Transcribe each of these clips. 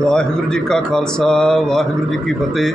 ਵਾਹਿਗੁਰੂ ਜੀ ਕਾ ਖਾਲਸਾ, ਵਾਹਿਗੁਰੂ ਜੀ ਕੀ ਫਤਿਹ।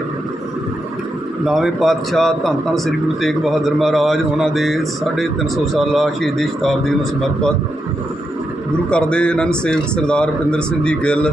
ਨਾਵੇਂ ਪਾਤਸ਼ਾਹ ਧੰਨ ਧੰਨ ਸ੍ਰੀ ਗੁਰੂ ਤੇਗ ਬਹਾਦਰ ਮਹਾਰਾਜ, ਉਹਨਾਂ ਦੇ 350 ਸਾਲਾ ਸ਼ਹੀਦੀ ਸ਼ਤਾਬਦੀ ਨੂੰ ਸਮਰਪਿਤ। ਗੁਰੂ ਘਰ ਦੇ ਅਨੰਦ ਸੇਵਕ Sardar Rupinder Singh ji Gill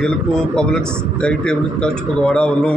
Gillco public charitable trust Phagwara ਵੱਲੋਂ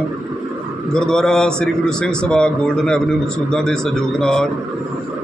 ਗੁਰਦੁਆਰਾ ਸ੍ਰੀ ਗੁਰੂ ਸਿੰਘ ਸਭਾ ਗੋਲਡਨ ਐਵਨਿਊ ਮਕਸੂਦਾਂ ਦੇ ਸਹਿਯੋਗ ਨਾਲ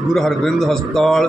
ਗੁਰੂ ਹਰਗੋਬਿੰਦ ਹਸਪਤਾਲ,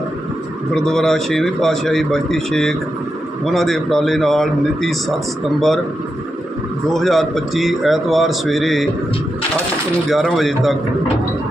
ਗੁਰਦੁਆਰਾ ਛੇਵੀਂ ਪਾਤਸ਼ਾਹੀ ਬਸਤੀ ਸ਼ੇਖ ਉਹਨਾਂ ਦੇ ਉਪਰਾਲੇ ਨਾਲ ਮਿਤੀ 7 ਸਤੰਬਰ 2025 ਐਤਵਾਰ ਸਵੇਰੇ 8 ਤੋਂ 11 ਵਜੇ ਤੱਕ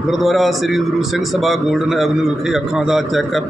ਗੁਰਦੁਆਰਾ ਸ੍ਰੀ ਗੁਰੂ ਸਿੰਘ ਸਭਾ ਗੋਲਡਨ ਐਵਨਿਊ ਵਿਖੇ ਅੱਖਾਂ ਦਾ ਚੈੱਕਅਪ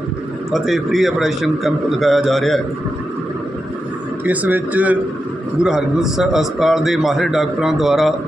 ਅਤੇ ਫ੍ਰੀ ਆਪਰੇਸ਼ਨ ਕੈਂਪ ਲਗਾਇਆ ਜਾ ਰਿਹਾ ਹੈ। ਇਸ ਵਿੱਚ ਗੁਰੂ ਹਰਗੋਬਿੰਦ ਸਾਹਿਬ ਹਸਪਤਾਲ ਦੇ ਮਾਹਿਰ ਡਾਕਟਰਾਂ ਦੁਆਰਾ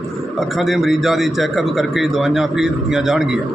ਅੱਖਾਂ ਦੇ ਮਰੀਜ਼ਾਂ ਦੀ ਚੈੱਕਅਪ ਕਰਕੇ ਦਵਾਈਆਂ ਫ੍ਰੀ ਦਿੱਤੀਆਂ ਜਾਣਗੀਆਂ।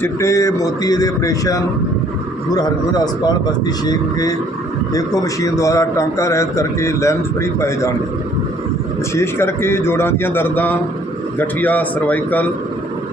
ਚਿੱਟੇ ਮੋਤੀ ਦੇ ਆਪਰੇਸ਼ਨ ਗੁਰੂ ਹਰਗੋਬਿੰਦ ਹਸਪਤਾਲ ਬਸਤੀ ਸ਼ੇਖ ਕੇ ਇੱਕੋ ਮਸ਼ੀਨ ਦੁਆਰਾ ਟਾਂਕਾ ਰਹਿਤ ਕਰਕੇ ਲੈਂਸ ਫ੍ਰੀ ਪਾਏ ਜਾਣਗੇ ਵਿਸ਼ੇਸ਼ ਕਰਕੇ ਜੋੜਾਂ ਦੀਆਂ ਦਰਦਾਂ, ਗਠੀਆ, ਸਰਵਾਈਕਲ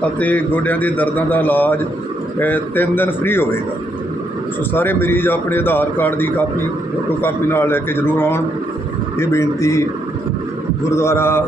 ਅਤੇ ਗੋਡਿਆਂ ਦੇ ਦਰਦਾਂ ਦਾ ਇਲਾਜ ਤਿੰਨ ਦਿਨ ਫ੍ਰੀ ਹੋਵੇਗਾ। ਸੋ ਸਾਰੇ ਮਰੀਜ਼ ਆਪਣੇ ਆਧਾਰ ਕਾਰਡ ਦੀ ਕਾਪੀ, ਫੋਟੋ ਕਾਪੀ ਨਾਲ ਲੈ ਕੇ ਜ਼ਰੂਰ ਆਉਣ। ਇਹ ਬੇਨਤੀ ਗੁਰਦੁਆਰਾ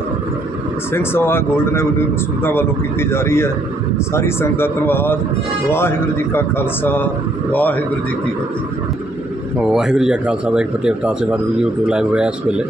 ਸਿੰਘ ਸਭਾ ਗੋਲਡਨ ਐਵਨਿਊ ਮਸੂਦਾ ਵੱਲੋਂ ਕੀਤੀ ਜਾ ਰਹੀ ਹੈ। ਸਾਰੀ ਸੰਗਤ ਦਾ ਧੰਨਵਾਦ। ਵਾਹਿਗੁਰੂ ਜੀ ਕਾ ਖਾਲਸਾ, ਵਾਹਿਗੁਰੂ ਜੀ ਕੀ ਫਤਿਹ। ਵਾਹਿਗੁਰੂ ਜੀ ਕਾ ਖਾਲਸਾ, ਵਾਹਿਗੁਰੂ ਜੀ ਕੀ ਫਤਿਹ। ਸੇਵਾ YouTube ਲਾਈਵ ਹੋਇਆ ਇਸ ਵੇਲੇ।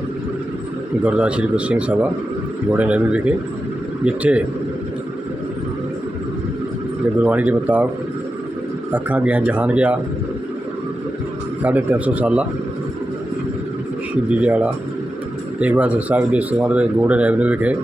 ਗੁਰਦੁਆਰਾ ਸ਼੍ਰੀ ਗੁਰੂ ਸਿੰਘ ਸਭਾ ਗੋੜੇ ਨਵੀਂ ਵਿਖੇ। ਜਿੱਥੇ ਜੇ ਗੁਰਬਾਣੀ ਦੇ ਮੁਤਾਬਕ ਅੱਖਾਂ ਗਿਆ, ਜਹਾਨ ਗਿਆ। ਸਾਢੇ ਤਿੰਨ ਸੌ ਸਾਲਾ ਸ਼ਹੀਦੀ ਦਿਹਾੜਾ ਤੇਗ ਬਹਾਦਰ ਸਾਹਿਬ ਦੇ ਸੰਬੰਧ ਵਿੱਚ ਗੋਲਡਨ ਐਵਨਿਊ ਵਿਖੇ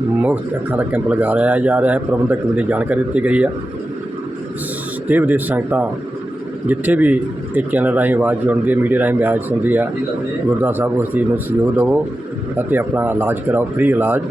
ਮੁਫਤ ਅੱਖਾਂ ਦਾ ਕੈਂਪ ਲਗਾ ਲਗਾਇਆ ਜਾ ਰਿਹਾ ਹੈ। ਪ੍ਰਬੰਧਕ ਕਮੇਟੀ ਜਾਣਕਾਰੀ ਦਿੱਤੀ ਗਈ ਹੈ ਤੇ ਵਿਦੇਸ਼ ਸੰਗਤਾਂ ਜਿੱਥੇ ਵੀ ਇਹ ਚੈਨਲ ਰਾਹੀਂ ਆਵਾਜ਼ ਸੁਣਦੀ ਹੈ ਮੀਡੀਆ ਰਾਹੀਂ ਆਵਾਜ਼ ਸੁਣਦੀ ਹੈ ਗੁਰਦੁਆਰਾ ਸਾਹਿਬ ਉਸ ਚੀਜ਼ ਨੂੰ ਸਹਿਯੋਗ ਦਿਵੋ ਅਤੇ ਆਪਣਾ ਇਲਾਜ ਕਰਾਓ, ਫ੍ਰੀ ਇਲਾਜ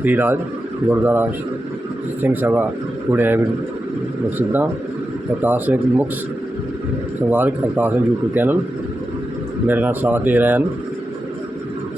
ਫ੍ਰੀ ਇਲਾਜ। ਗੁਰਦੁਆਰਾ ਸਿੰਘ ਸਭਾ ਕੁੜੇ ਮਕਸੂਦਾਂ ਅਵਤਾਰ ਸਿੰਘ ਮੁਖ ਸੰਵਾਦਕ ਅਵਤਾਰ ਸਿੰਘ ਯੂਟਿਊਬ ਚੈਨਲ। ਮੇਰੇ ਨਾਲ ਸਾਥ ਦੇ ਰਹੇ ਹਨ।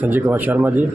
ਸੰਜੇ ਕੁਮਾਰ ਸ਼ਰਮਾ ਜੀ।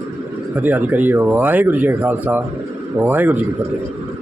ਫਤਿਹ ਅੱਜ ਕਰੀਏ। ਵਾਹਿਗੁਰੂ ਜੀ ਕਾ ਖਾਲਸਾ, ਵਾਹਿਗੁਰੂ ਜੀ ਕੀ ਫਤਿਹ।